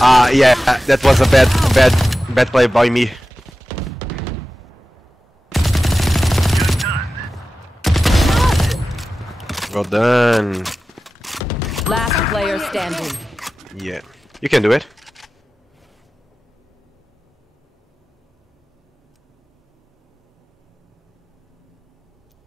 Ah, yeah, that was a bad, bad, bad play by me. Well done. Last player standing. Yeah, you can do it.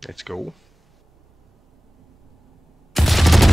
Let's go.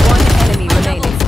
One enemy remaining.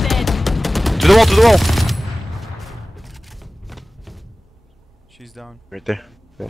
To the wall, to the wall! She's down. Right there. Yeah.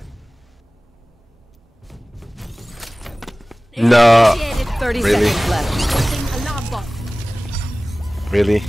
No, 30 Really? seconds left. Really?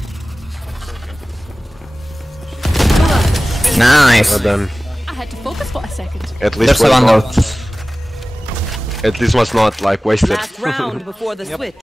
Nice. Well done. I had to focus for a second. At least There's a was not, at least was not like wasted. Last round before the switch.